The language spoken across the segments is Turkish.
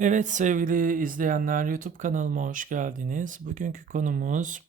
Evet sevgili izleyenler YouTube kanalıma hoş geldiniz. Bugünkü konumuz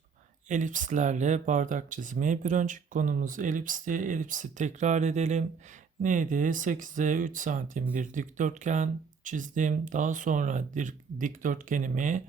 elipslerle bardak çizimi. Bir önceki konumuz elipsti. Elipsi tekrar edelim. Neydi? 8'e 3 santim bir dikdörtgen çizdim. Daha sonra dik- dikdörtgenimi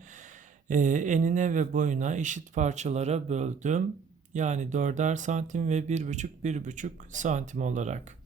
e, enine ve boyuna eşit parçalara böldüm. Yani 4'er santim ve 1,5 1,5 santim olarak.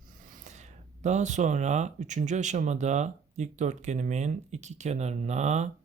Daha sonra üçüncü aşamada dikdörtgenimin iki kenarına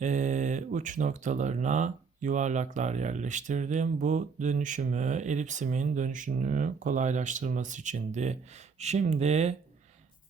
eee, uç noktalarına yuvarlaklar yerleştirdim. Bu dönüşümü, elipsimin dönüşünü kolaylaştırması içindi. Şimdi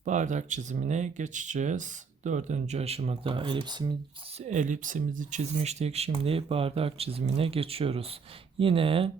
bardak çizimine geçeceğiz. Dördüncü aşamada elipsimiz, elipsimizi çizmiştik. Şimdi bardak çizimine geçiyoruz. Yine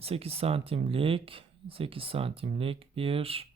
8 santimlik 8 santimlik bir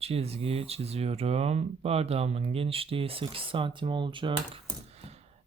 çizgi çiziyorum. Bardağımın genişliği 8 santim olacak.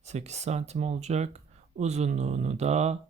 8 santim olacak. Uzunluğunu da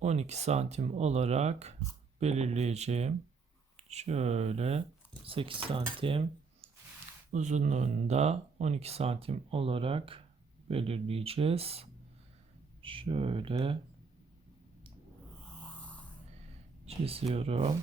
12 santim olarak belirleyeceğim. Şöyle 8 santim. Uzunluğunu da 12 santim olarak belirleyeceğiz. Şöyle çiziyorum.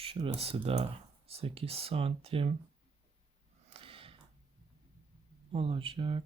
Şurası da 8 santim olacak.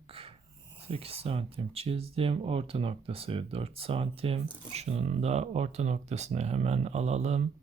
8 santim çizdim. Orta noktası 4 santim. Şunun da orta noktasını hemen alalım.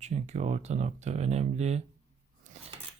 Çünkü orta nokta önemli.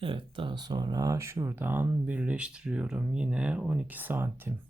Evet daha sonra şuradan birleştiriyorum. Yine 12 santim.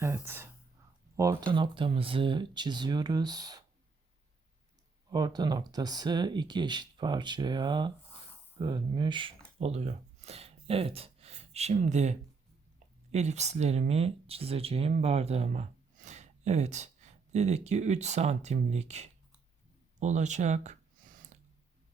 Evet. Orta noktamızı çiziyoruz. Orta noktası iki eşit parçaya bölmüş oluyor. Evet. Şimdi elipslerimi çizeceğim bardağıma. Evet. Dedik ki 3 santimlik olacak.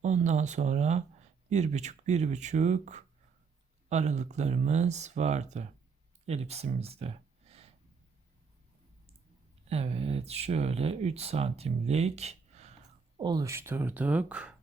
Ondan sonra 1,5 1,5 aralıklarımız vardı elipsimizde. Evet, şöyle 3 santimlik oluşturduk.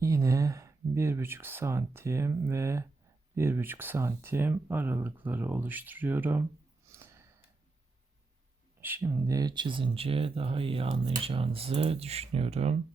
Yine 1,5 santim ve 1,5 santim aralıkları oluşturuyorum. Şimdi çizince daha iyi anlayacağınızı düşünüyorum.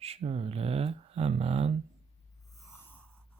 Şöyle hemen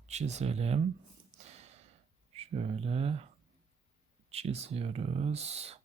çizelim. Şöyle çiziyoruz.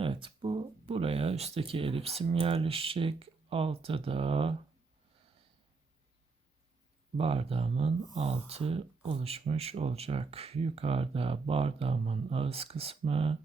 Evet bu buraya üstteki elipsim yerleşecek. Altta da bardağımın altı oluşmuş olacak. Yukarıda bardağımın ağız kısmı,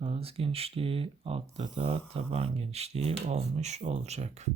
ağız genişliği, altta da taban genişliği olmuş olacak.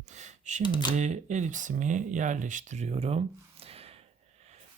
Şimdi elipsimi yerleştiriyorum.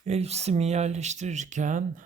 Elipsimi yerleştirirken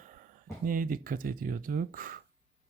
neye dikkat ediyorduk?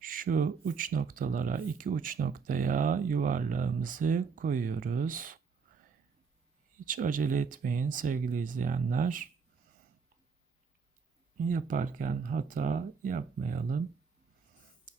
Şu uç noktalara, iki uç noktaya yuvarlağımızı koyuyoruz. Hiç acele etmeyin sevgili izleyenler. Yaparken hata yapmayalım.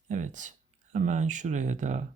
Evet, hemen şuraya da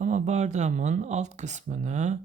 ama bardağımın alt kısmını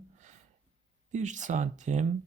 1 santim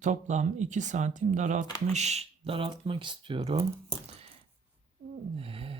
toplam 2 santim daraltmış daraltmak istiyorum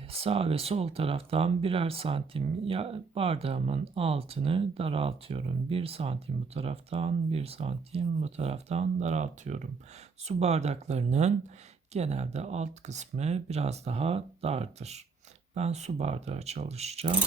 sağ ve sol taraftan birer santim bardağımın altını daraltıyorum. Bir santim bu taraftan, bir santim bu taraftan daraltıyorum. Su bardaklarının genelde alt kısmı biraz daha dardır. Ben su bardağı çalışacağım.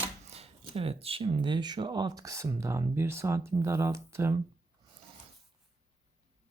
Evet şimdi şu alt kısımdan bir santim daralttım.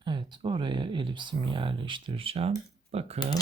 Evet oraya elipsimi yerleştireceğim. Bakın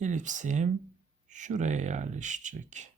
elipsim şuraya yerleşecek.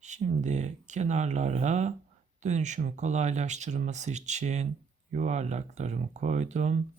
Şimdi kenarlara dönüşümü kolaylaştırması için yuvarlaklarımı koydum.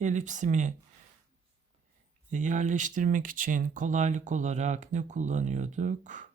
Elipsimi yerleştirmek için kolaylık olarak ne kullanıyorduk?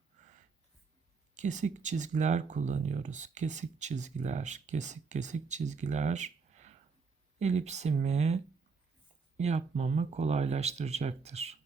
Kesik çizgiler kullanıyoruz. Kesik çizgiler, kesik kesik çizgiler elipsimi yapmamı kolaylaştıracaktır.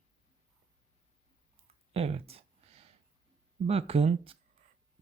Evet. Bakın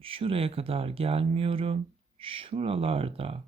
şuraya kadar gelmiyorum. şuralarda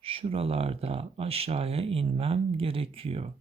şuralarda aşağıya inmem gerekiyor.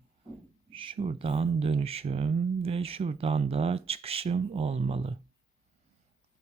Şuradan dönüşüm ve şuradan da çıkışım olmalı.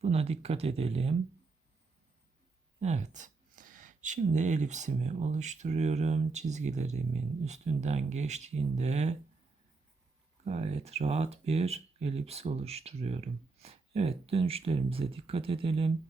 Buna dikkat edelim. Evet. Şimdi elipsimi oluşturuyorum. Çizgilerimin üstünden geçtiğinde gayet rahat bir elips oluşturuyorum. Evet dönüşlerimize dikkat edelim.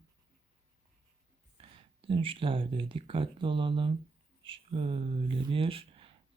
Dönüşlerde dikkatli olalım. Şöyle bir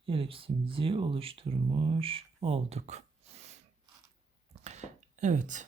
elipsimizi oluşturmuş olduk. Evet.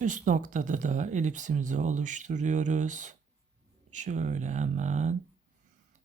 Üst noktada da elipsimizi oluşturuyoruz. Şöyle hemen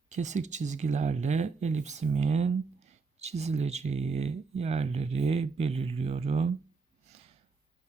kesik çizgilerle elipsimin çizileceği yerleri belirliyorum.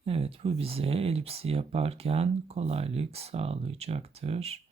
Evet bu bize elipsi yaparken kolaylık sağlayacaktır.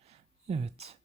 Evet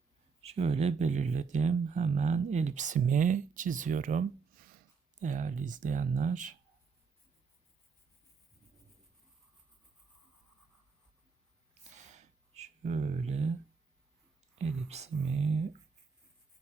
şöyle belirledim. Hemen elipsimi çiziyorum. Değerli izleyenler. Şöyle elipsimi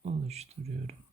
oluşturuyorum.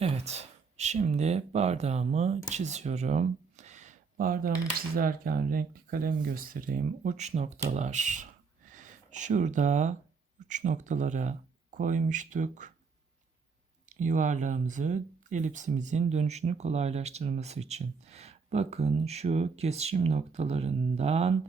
Evet. Şimdi bardağımı çiziyorum. Bardağımı çizerken renkli kalem göstereyim. Uç noktalar. Şurada uç noktalara koymuştuk. Yuvarlağımızı elipsimizin dönüşünü kolaylaştırması için. Bakın şu kesişim noktalarından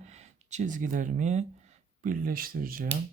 çizgilerimi birleştireceğim.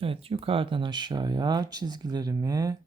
Evet yukarıdan aşağıya çizgilerimi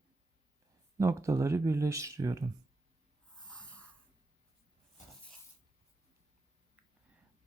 noktaları birleştiriyorum.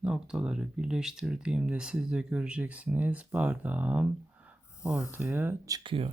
Noktaları birleştirdiğimde siz de göreceksiniz bardağım ortaya çıkıyor.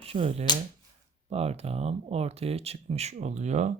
Şöyle bardağım ortaya çıkmış oluyor.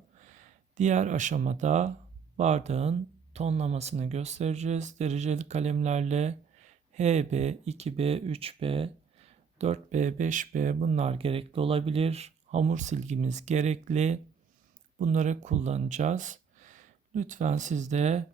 Diğer aşamada bardağın tonlamasını göstereceğiz. Dereceli kalemlerle HB, 2B, 3B, 4B, 5B bunlar gerekli olabilir hamur silgimiz gerekli. Bunları kullanacağız. Lütfen siz de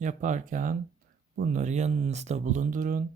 yaparken bunları yanınızda bulundurun.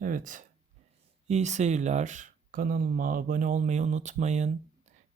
Evet. İyi seyirler. Kanalıma abone olmayı unutmayın.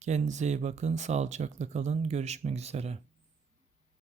Kendinize iyi bakın. Sağlıcakla kalın. Görüşmek üzere.